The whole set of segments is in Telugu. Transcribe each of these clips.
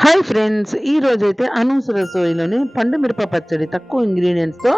హాయ్ ఫ్రెండ్స్ ఈ రోజైతే అనూస్ రసోయిలోని పండు మిరప పచ్చడి తక్కువ ఇంగ్రీడియంట్స్తో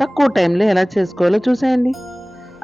తక్కువ టైంలో ఎలా చేసుకోవాలో చూసేయండి.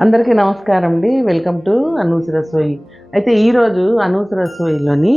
అందరికీ నమస్కారం అండి. వెల్కమ్ టు అనూస్ రసోయి అయితే ఈరోజు అనూస్ రసోయిలోని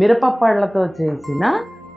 మిరపప్పళ్ళతో చేసిన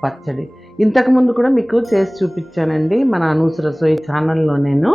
పచ్చడి. ఇంతకుముందు కూడా మీకు చేసి చూపించానండి మన అనూస్ రసోయి ఛానల్లో నేను.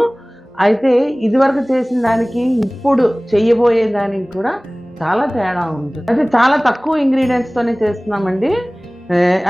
అయితే ఇదివరకు చేసిన దానికి ఇప్పుడు చెయ్యబోయే దానికి కూడా చాలా తేడా ఉంటుంది. అయితే చాలా తక్కువ ఇంగ్రీడియంట్స్తోనే చేస్తున్నామండి.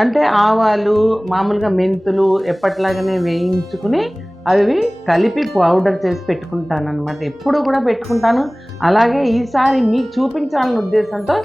అంటే ఆవాలు మామూలుగా మెంతులు ఎప్పట్లాగానే వేయించుకుని అవి కలిపి పౌడర్ చేసి పెట్టుకుంటాను అనమాట ఎప్పుడు కూడా పెట్టుకుంటాను. అలాగే ఈసారి మీకు చూపించాలని ఉద్దేశంతో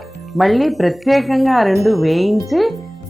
మళ్ళీ ప్రత్యేకంగా రెండు వేయించి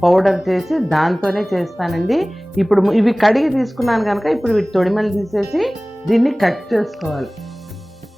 పౌడర్ చేసి దాంతోనే చేస్తానండి. ఇప్పుడు ఇవి కడిగి తీసుకున్నాను కనుక ఇప్పుడు వీటి తొడిమలు తీసేసి దీన్ని కట్ చేసుకోవాలి.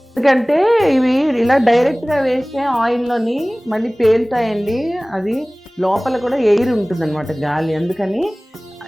ఎందుకంటే ఇవి ఇలా డైరెక్ట్గా వేస్తే ఆయిల్లోని మళ్ళీ పేలుతాయండి. అది లోపల కూడా ఎయిర్ ఉంటుందన్నమాట గాలి. అందుకని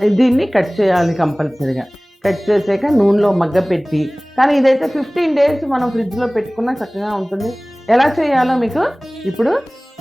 దీన్ని కట్ చేయాలి కంపల్సరీగా. కట్ చేసాక నూనెలో మగ్గ పెట్టి కానీ ఇదైతే ఫిఫ్టీన్ డేస్ మనం ఫ్రిడ్జ్లో పెట్టుకున్నా చక్కగా ఉంటుంది. ఎలా చేయాలో మీకు ఇప్పుడు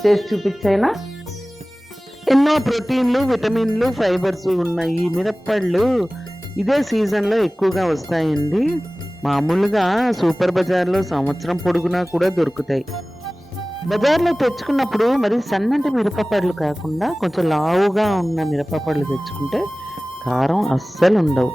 చేసి చూపించైనా. ఎన్నో ప్రోటీన్లు విటమిన్లు ఫైబర్స్ ఉన్నాయి. మిరప్పళ్ళు ఇదే సీజన్లో ఎక్కువగా వస్తాయండి. మామూలుగా సూపర్ బజార్లో సంవత్సరం పొడుగునా కూడా దొరుకుతాయి. బజార్లో తెచ్చుకున్నప్పుడు మరి సన్నటి మిరపపళ్ళు కాకుండా కొంచెం లావుగా ఉన్న మిరపపళ్ళు తెచ్చుకుంటే కారం అస్సలు ఉండవు.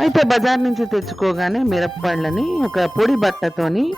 అయితే బజార్ నుంచి తెచ్చుకోగానే మిరపపళ్ళని ఒక పొడి బట్టతోని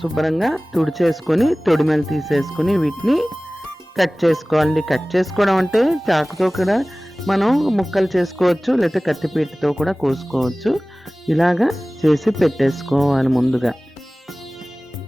శుభ్రంగా తుడిచేసుకొని తొడిమెలు తీసేసుకొని వీటిని కట్ చేసుకోవాలి కట్ చేసుకోవడం అంటే చాకుతో కూడా మనం ముక్కలు చేసుకోవచ్చు లేకపోతే కత్తిపీటతో కూడా కోసుకోవచ్చు. ఇలాగా చేసి పెట్టేసుకోవాలి ముందుగా.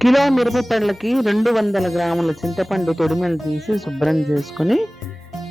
కిలో మిరపపళ్ళకి రెండు వందల గ్రాముల చింతపండు తొడిమలు తీసి శుభ్రం చేసుకుని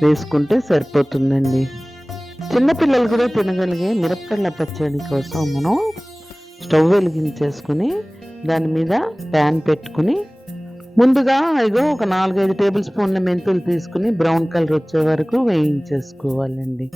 వేసుకుంటే సరిపోతుందండి. చిన్నపిల్లలు కూడా తినగలిగే మిరపకాయల పచ్చడి కోసం మనం స్టవ్ వెలిగించేసుకుని దాని మీద ప్యాన్ పెట్టుకుని ముందుగా ఇగో ఒక నాలుగైదు టేబుల్ స్పూన్ల మెంతులు తీసుకుని బ్రౌన్ కలర్ వచ్చే వరకు వేయించేసుకోవాలండి.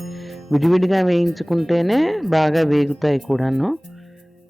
విడివిడిగా వేయించుకుంటేనే బాగా వేగుతాయి కూడాను.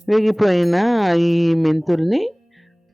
వేగిపోయిన ఈ మెంతుల్ని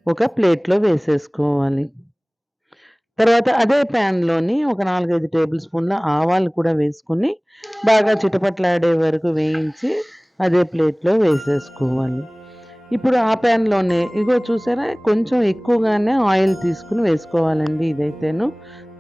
ఒక ప్లేట్లో వేసేసుకోవాలి. తర్వాత అదే ప్యాన్లోని ఒక నాలుగైదు టేబుల్ స్పూన్ల ఆవాలు కూడా వేసుకుని బాగా చిటపట్లాడే వరకు వేయించి అదే ప్లేట్లో వేసేసుకోవాలి. ఇప్పుడు ఆ ప్యాన్లోనే ఇగో చూసారా కొంచెం ఎక్కువగానే ఆయిల్ తీసుకుని వేసుకోవాలండి ఇదైతేను.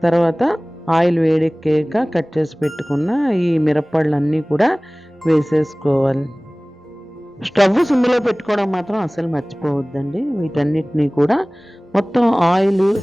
తర్వాత ఆయిల్ వేడెక్కాక కట్ చేసి పెట్టుకున్న ఈ మిరప్పళ్ళన్నీ కూడా వేసేసుకోవాలి. స్టవ్ సిమ్లో పెట్టుకోవడం మాత్రం అసలు మర్చిపోవద్దండి. వీటన్నిటినీ కూడా మొత్తం ఆయిల్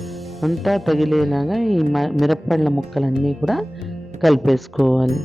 అంతా తగిలేలాగా ఈ మ- మిరప్పళ్ళ ముక్కలన్నీ కూడా కలిపేసుకోవాలి.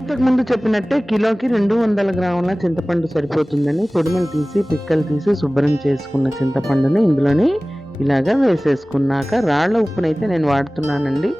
ఇంతకుముందు చెప్పినట్టే కిలోకి రెండు వందల గ్రాముల చింతపండు సరిపోతుందని పొడిమలు తీసి పిక్కలు తీసి శుభ్రం చేసుకున్న చింతపండుని ఇందులోని ఇలాగా వేసేసుకున్నాక రాళ్ళ ఉప్పునైతే నేను వాడుతున్నానండి.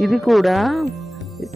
ఇది కూడా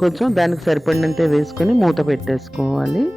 కొంచెం దానికి సరిపడినంతే వేసుకొని మూత పెట్టేసుకోవాలి.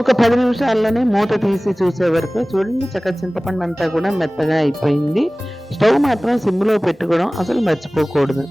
ఒక పది నిమిషాల్లోనే మూత తీసి చూసే వరకు చూడండి చక్క చింతపండు అంతా కూడా మెత్తగా అయిపోయింది. స్టవ్ మాత్రం సిమ్లో పెట్టుకోవడం అసలు మర్చిపోకూడదు.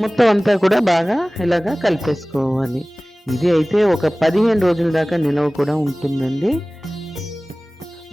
మొత్తం అంతా కూడా బాగా ఇలాగా కలిపేసుకోవాలి. ఇది అయితే ఒక పదిహేను రోజుల దాకా నిలవ కూడా ఉంటుందండి.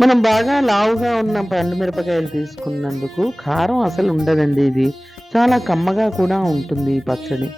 మనం బాగా లావుగా ఉన్న పండు మిరపకాయలు తీసుకున్నందుకు కారం అసలు ఉండదండి ఇది. చాలా కమ్మగా కూడా ఉంటుంది ఈ పచ్చడి.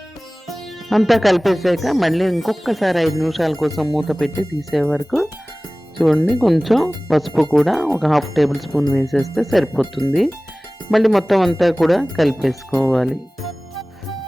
అంతా కలిపేసాక మళ్ళీ ఇంకొకసారి ఐదు నిమిషాల కోసం మూత పెట్టి తీసే వరకు చూడండి కొంచెం పసుపు కూడా ఒక హాఫ్ టేబుల్ స్పూన్ వేసేస్తే సరిపోతుంది. మళ్ళీ మొత్తం అంతా కూడా కలిపేసుకోవాలి.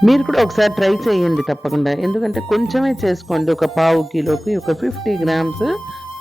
మీరు కూడా ఒకసారి ట్రై చేయండి తప్పకుండా. ఎందుకంటే కొంచెమే చేసుకోండి. ఒక పావు కిలోకి ఒక ఫిఫ్టీ గ్రామ్స్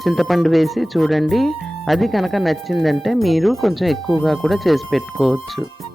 చింతపండు వేసి చూడండి. అది కనుక నచ్చిందంటే మీరు కొంచెం ఎక్కువగా కూడా చేసి పెట్టుకోవచ్చు.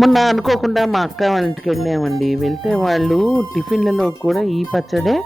మొన్న అనుకోకుండా మా అక్క వాళ్ళ ఇంటికి వెళ్ళామండి. వెళ్తే వాళ్ళు టిఫిన్లలో కూడా ఈ పచ్చడే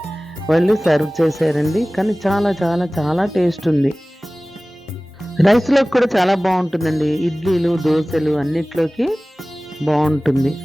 వాళ్ళు సర్వ్ చేశారండి. కానీ చాలా చాలా చాలా టేస్ట్ ఉంది. రైస్లోకి కూడా చాలా బాగుంటుందండి. ఇడ్లీలు దోశలు అన్నిట్లోకి బాగుంటుంది.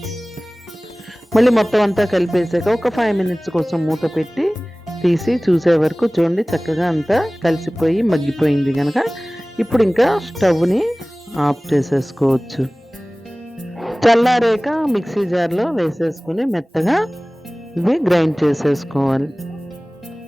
మళ్ళీ మొత్తం అంతా కలిపేసాక ఒక ఫైవ్ మినిట్స్ కోసం మూత పెట్టి తీసి చూసే వరకు చూడండి. చక్కగా అంతా కలిసిపోయి మగ్గిపోయింది కనుక ఇప్పుడు ఇంకా స్టవ్ని ఆఫ్ చేసేసుకోవచ్చు. చల్లారాక మిక్సీ జార్లో వేసేసుకుని మెత్తగా ఇవి గ్రైండ్ చేసేసుకోవాలి.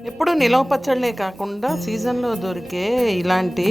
ఎప్పుడు నిలవ పచ్చళ్ళే కాకుండా సీజన్లో దొరికే ఇలాంటి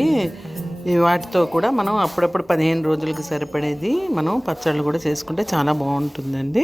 వాటితో కూడా మనం అప్పుడప్పుడు పదిహేను రోజులకు సరిపడేది మనం పచ్చళ్ళు కూడా చేసుకుంటే చాలా బాగుంటుందండి.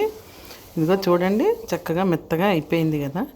ఇదిగో చూడండి చక్కగా మెత్తగా అయిపోయింది కదా.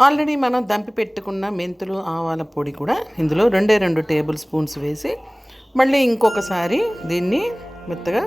ఆల్రెడీ మనం దంపి పెట్టుకున్న మెంతులు ఆవాల పొడి కూడా ఇందులో రెండే రెండు టేబుల్ స్పూన్స్ వేసి మళ్ళీ ఇంకొకసారి దీన్ని మెత్తగా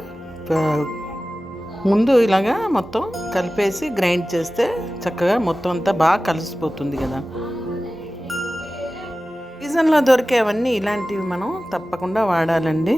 ముందు ఇలాగా మొత్తం కలిపేసి గ్రైండ్ చేస్తే చక్కగా మొత్తం అంతా బాగా కలిసిపోతుంది కదా. సీజన్లో దొరికేవన్నీ ఇలాంటివి మనం తప్పకుండా వాడాలండి.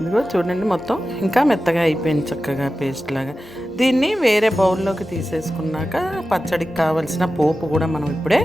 ఇదిగో చూడండి మొత్తం ఇంకా మెత్తగా అయిపోయింది చక్కగా పేస్ట్ లాగా. దీన్ని వేరే బౌల్లోకి తీసేసుకున్నాక పచ్చడికి కావాల్సిన పోపు కూడా మనం ఇప్పుడే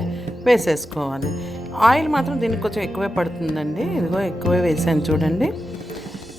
వేసేసుకోవాలి. ఆయిల్ మాత్రం దీనికి కొంచెం ఎక్కువే పడుతుందండి. ఇదిగో ఎక్కువే వేసాను చూడండి.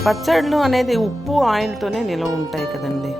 పచ్చళ్ళు అనేది ఉప్పు ఆయిల్తోనే నిలవ ఉంటాయి కదండి.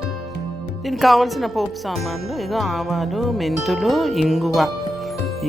దీనికి కావాల్సిన పోపు సామాన్లు ఇగో ఆవాలు మెంతులు ఇంగువ.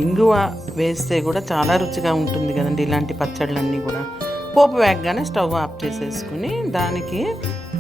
ఇంగువ వేస్తే కూడా చాలా రుచిగా ఉంటుంది కదండి ఇలాంటి పచ్చళ్ళన్నీ కూడా. పోపు వేగగానే స్టవ్ ఆఫ్ చేసేసుకుని దానికి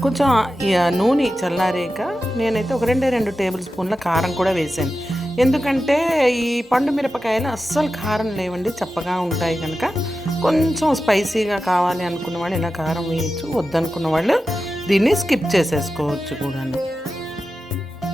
కొంచెం నూనె చల్లారేక నేనైతే ఒక రెండే రెండు టేబుల్ స్పూన్ల కారం కూడా వేసాను. ఎందుకంటే ఈ పండు మిరపకాయలు అస్సలు కారం లేవండి చప్పగా ఉంటాయి కనుక. కొంచెం స్పైసీగా కావాలి అనుకున్న వాళ్ళు ఇలా కారం వేయచ్చు వద్దనుకున్న వాళ్ళు దీన్ని స్కిప్ చేసేసుకోవచ్చు కూడాను.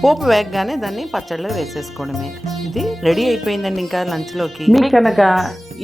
పోపు వేగగానే దాన్ని పచ్చడిలో వేసేసుకోవడమే. ఇది రెడీ అయిపోయిందండి ఇంకా లంచ్లోకి. మీకు కనుక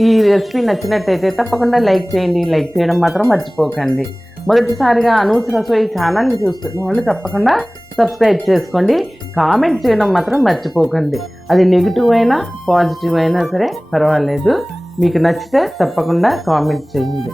ఈ రెసిపీ నచ్చినట్టయితే తప్పకుండా లైక్ చేయండి లైక్ చేయడం మాత్రం మర్చిపోకండి. మొదటిసారిగా అనూస్ రసోయి ఛానల్ని చూస్తున్న వాళ్ళు తప్పకుండా సబ్స్క్రైబ్ చేసుకోండి. కామెంట్ చేయడం మాత్రం మర్చిపోకండి. అది నెగిటివ్ అయినా పాజిటివ్ అయినా సరే పర్వాలేదు. మీకు నచ్చితే తప్పకుండా కామెంట్ చేయండి.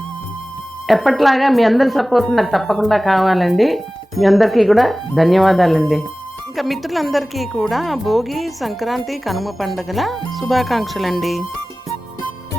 ఎప్పట్లాగా మీ అందరి సపోర్ట్ నాకు తప్పకుండా కావాలండి. మీ అందరికీ కూడా ధన్యవాదాలండి. ఇంకా మిత్రులందరికీ కూడా భోగి సంక్రాంతి కనుమ పండుగల శుభాకాంక్షలండి.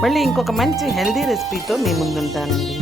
మళ్ళీ ఇంకొక మంచి హెల్దీ రెసిపీతో మీ ముందుంటానండి.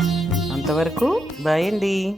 అంతవరకు బాయ్ అండి.